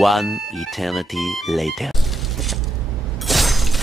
One eternity later.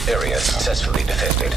Area successfully defended.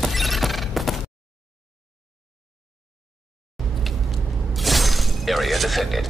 Area defended.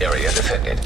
Area defended.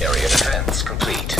Area defense complete.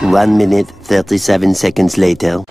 One minute, 37 seconds later.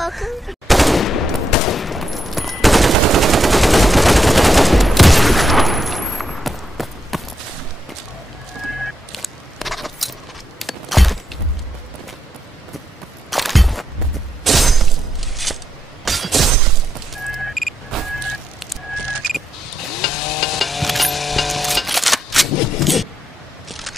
foca.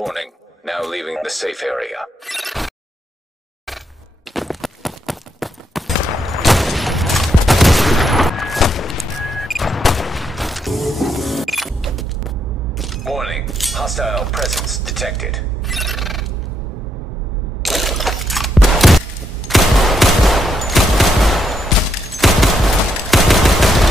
Warning. Now leaving the safe area. Warning. Hostile presence detected.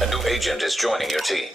A new agent is joining your team.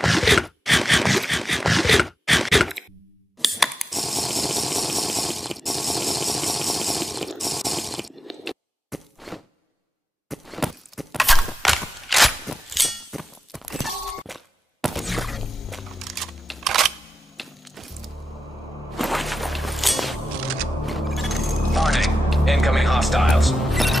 Incoming hostiles.